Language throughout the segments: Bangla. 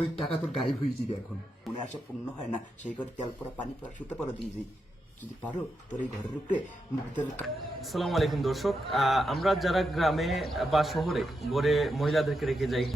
ওই টাকা তোর গায়েব হয়ে যাবে এখন। মনে আসা পূর্ণ হয় না সেই করে তেল পরা পানি পরা সুতে পরা দিয়ে যাই। যদি পারো তোর এই ঘরের উপরে আসসালামু আলাইকুম দর্শক আমরা যারা গ্রামে বা শহরে গড়ে মহিলাদেরকে রেখে যাই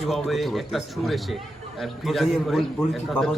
কীভাবে একটা সুর এসে বলি কি বাবা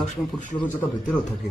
বাসায় সময় পুরুষ লোকের যত ভেতরেও থাকে।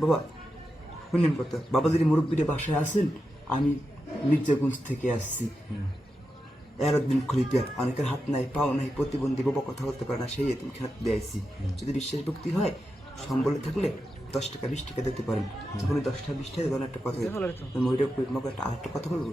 বাবা শুনলেন কথা। বাবা যদি মুরব্বীরা বাসায় আসেন আমি মির্জাগঞ্জ থেকে আসছি। এরদিন খলিপিয়া অনেকের হাত নাই পাও নাই প্রতিবন্ধী বাবা কথা বলতে পারে না সেই এতিম হাত দিয়েছি যদি বিশ্বাস ভক্তি হয় সম্বলে থাকলে দশ টাকা বিশ টাকা দিতে পারেন। যখন দশটা দশ টাকা বিশ টাকা দেবেন একটা কথা মহিলা একটা আরেকটা কথা বলব?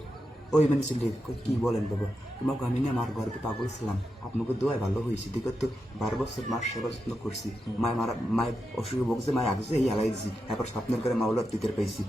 ওই মানে চলে কি বলেন বাবা? তোমাকে আমি না আমার ঘরে পাগল ছিলাম। আপনাকে দোয়ায় ভালো হয়েছে। দেখো তো, বারো বছর মার সেবা যত্ন করছি। মায় মারা মায়ের অসুখে বকছে মায় আগছে এই হালাইছি এবার স্বপ্নের করে মাওলার দিতে পাইছি।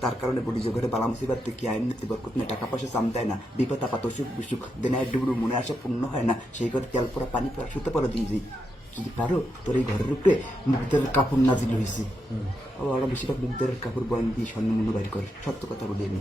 তার কারণে বডি জোগাড়ে বালা মুসিবার থেকে আইন নিতে বরকত না টাকা পয়সা চাম দেয় না। বিপদ আপাত অসুখ বিসুখ, দেনায় ডুবুরু মনে আসা, পূর্ণ হয় না। সেই করে তেল পরা পানি পরা সুতো পরা দিয়ে যাই। যদি পারো তোর এই ঘরের উপরে মুখদের কাপড় নাজিল হয়েছে ওরা বেশিরভাগ মুখদের কাপড় বয়ান দিয়ে স্বর্ণ মূল্য বাইর করে সত্য কথা বলি আমি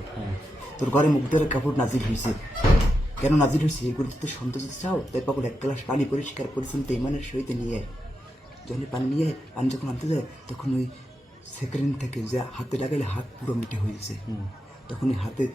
তোর ঘরে মুখদের কাপড় নাজিল হয়েছে কেন নাজির হয়েছে এগুলো তো সন্তোষ চাও? তাই পাগল এক গ্লাস পানি পরিষ্কার পরিচ্ছন্ন ইমানের সহিত নিয়ে। আয় যখন পানি নিয়ে আয়, পানি যখন আনতে যায় তখন ওই সেকেন্ড থেকে যে হাতে লাগালে হাত পুরো মিটে হয়েছে তখন ওই হাতে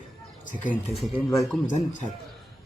সেকেন্ড থেকে সেকেন্ড বাই কম জানেন স্যার?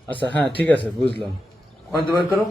আচ্ছা হ্যাঁ ঠিক আছে বুঝলাম। অনেক বের করো।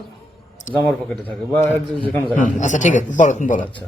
জামার পকেটে থাকে বা যেখানে জায়গা আচ্ছা ঠিক আছে বলো তুমি বলো। আচ্ছা।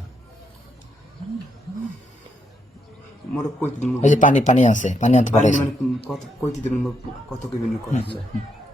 মোর কই দিন ওই যে পানি পানি আছে পানি আনতে পাঠাইছে। মানে কত কইতে দেবেন মোর কত কইবেন না কথা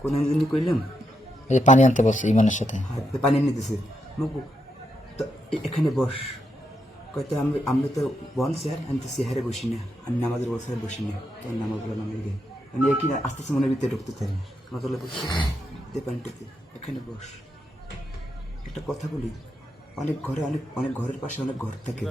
কোন জানি কইলাম? ওই যে পানি আনতে বলছে ইমানের সাথে। হাতে পানি এনে দিছে। তো এখানে বস। কইতে আমি আমরা তো বন স্যার আমি তো চেহারে বসি না আমি নামাজের বসায় বসি না। তোর নামাজ বলে নামাজ গে আমি একই আস্তে আস্তে মনের ভিতরে ঢুকতে থাকি। নজলে বসে দে পানিটাতে এখানে বস। একটা কথা বলি, অনেক ঘরে অনেক অনেক ঘরের পাশে অনেক ঘর থাকে।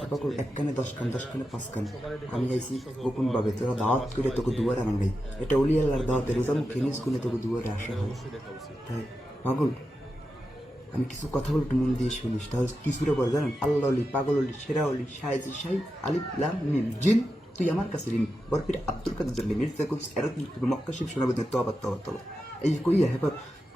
তারপর এক কানে দশ কান, দশ কানে পাঁচ কান। আমি আইছি গোপন ভাবে তোরা দাওয়াত করে তোকে দুয়ারে নাই এটা অলি আল্লাহর দাওয়াতে রোজাম ফিনিস গুনে তোকে দুয়ারে আসা হয়। তাই, পাগল, আমি কিছু কথা বলে একটু মন দিয়ে শুনিস। তাহলে কিছুরে বলে, জানেন, আল্লাহ অলি, পাগল অলি, সেরা অলি সাহেজি শাহি আলিফ, লাম, মিম, জিন, তুই আমার কাছে ঋণ। বরফির আব্দুল কাদের জন্য মির্জা কুলস, এরত মক্কা শিব তো আবার তো আবার তো এই কইয়া হেবার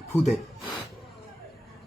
ফু দেয়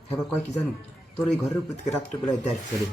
হেবার কয় কি জানেন তোর এই ঘরের উপর থেকে রাত্রেবেলায় দেয় ছেড়ে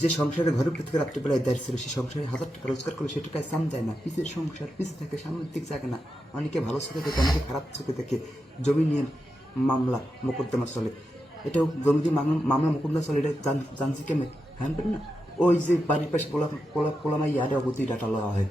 যে সংসারে ঘরের উপর থেকে রাত্রেবেলায় দেয় ছিল সেই সংসারে হাজার টাকা রোজগার করলে সে টাকায় সাম যায় না। পিছের সংসার পিছে থাকে সামনের দিক জাগে না। অনেকে ভালো চোখে দেখে অনেকে খারাপ চোখে দেখে। জমি নিয়ে মামলা মোকদ্দমা চলে। এটাও জমি দিয়ে মামলা মোকদ্দমা চলে এটা জানছি কেমন? হ্যাঁ না? ওই যে বাড়ির পাশে পোলা পোলা পোলামাই ইয়ারে অগতি ডাটা লওয়া হয়।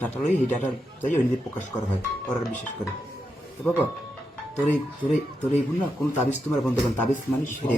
ডাটা লই এই ডাটা যাই ওই প্রকাশ করা হয় ওরা বিশেষ করে। তো বাবা তোর এই তোর এই তোর এইগুলো না কোনো তাবিজ তোমার বন্ধ করেন তাবিজ মানে সেরে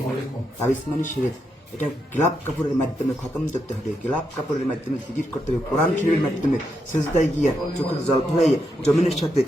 তাবিজ মানে সেরে এটা গোলাপ কাপড়ের মাধ্যমে খতম করতে হবে। গোলাপ কাপড়ের মাধ্যমে জিকির করতে হবে। কোরআন শরীরের মাধ্যমে সেজদায় গিয়া চোখের জল ফেলাইয়া জমিনের সাথে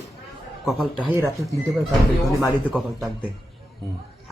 কপাল টাহাইয়ে রাতে তিনটে করে টাকবে তাহলে মারিতে কপাল টাকবে।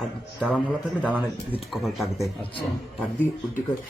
আর দালান হলা থাকলে দালানের কপাল টাক দেয় আচ্ছা। টাক দিয়ে উল্টি করে।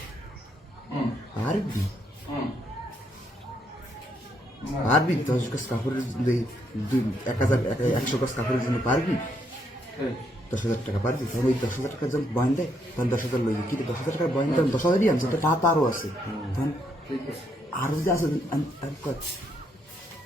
পারবি পারবি? দশ গাছ কাপড়ের দুই- এক হাজার এক- একশো গাছ কাপড়ের জন্য পারবি? দশ হাজার টাকা পারবি? তখন ওই দশ হাজার টাকা যখন বয়ন দেয় তখন দশ হাজার লই কিন্তু দশ হাজার টাকা বয়ন? তখন দশ হাজারই আনছে। তো তারও আছে। তখন আরও যে আছে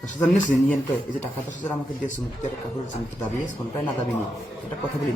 দশ হাজার নিয়ে আনতে এই যে টাকা দশ হাজার আমাকে দিয়েছ, মুক্তি একটা কাপড় আমি দাবি আছে কোনটাই না দাবি নেই। একটা কথা বলি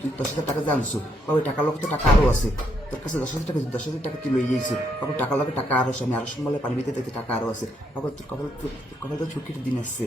তুই দশ হাজার টাকা যে আনছো বা ওই টাকার লোক তো টাকা আরও আছে। তোর কাছে দশ হাজার টাকা দশ হাজার টাকা তুই লই গিয়েছো বাবু টাকার লোকে টাকা আরও আছে, আমি আরও সম্বলে পানি দিতে দেখতে টাকা আরও আছে। বাবা, তোর কপাল তোর কপাল তো ছুটির দিন আসছে।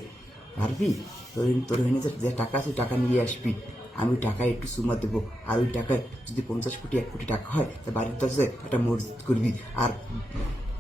পারবি? তোর তোর যে যে টাকা আছে টাকা নিয়ে আসবি। আমি টাকায় একটু সুমা দেবো। আর ওই টাকায় যদি পঞ্চাশ কোটি, এক কোটি টাকা হয়, তা বাড়ির দশে একটা মসজিদ করবি। আর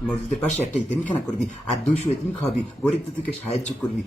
মসজিদের পাশে একটা ইতিমখানা করবি আর দুইশো ইতিম খাওয়াবি। গরিব দুদিকে সাহায্য করবি।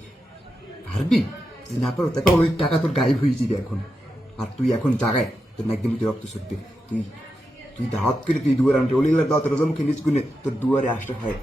পারবি? যদি না পারো তাকে ওই টাকা তোর গায়েব হয়ে যাবে এখন। আর তুই এখন জাগায় তোর না একদম রক্ত সত্যি তুই তুই দাওয়াত করে তুই দুয়ারে আনতে ওলিলার দাওয়াত রোজামুখে নিজ গুনে তোর দুয়ারে আসতে হয়।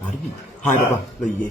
পারবি? হায় বাবা লইয়ে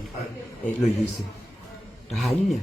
এই লই গেছে হাই না।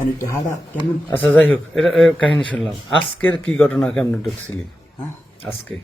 আমি টাহারা কেমন? আচ্ছা যাই হোক এটা কাহিনী শুনলাম। আজকের কি ঘটনা কেমন ঢুকছিলি হ্যাঁ? আজকে?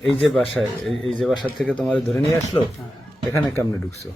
এই যে বাসায় এই- যে বাসার থেকে তোমার ধরে নিয়ে আসলো? এখানে কেমনে ঢুকছো?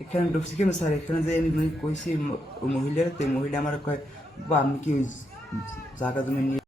এখানে ঢুকছি কেন স্যার? এখানে যে আমি কইছি মহিলা মহিলার তো মহিলা আমার কয় বা আমি কি জায়গা তুমি নিয়ে